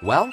Well,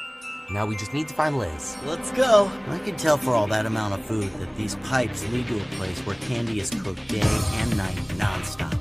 now we just need to find Liz. Let's go. I can tell for all that amount of food that these pipes lead to a place where candy is cooked day and night nonstop.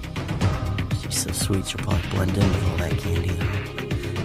She's so sweet, she'll probably blend in with all that candy.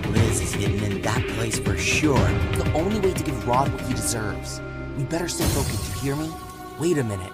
Liz is hidden in that place for sure. The only way to give Rod what he deserves. We better stay focused, you hear me? Wait a minute.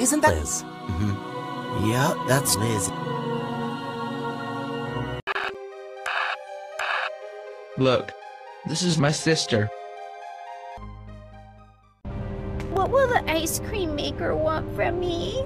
Isn't that Liz? Mm-hmm. Yep, that's Liz. Look, this is my sister. What will the ice cream maker want from me?